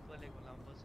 अकबर बस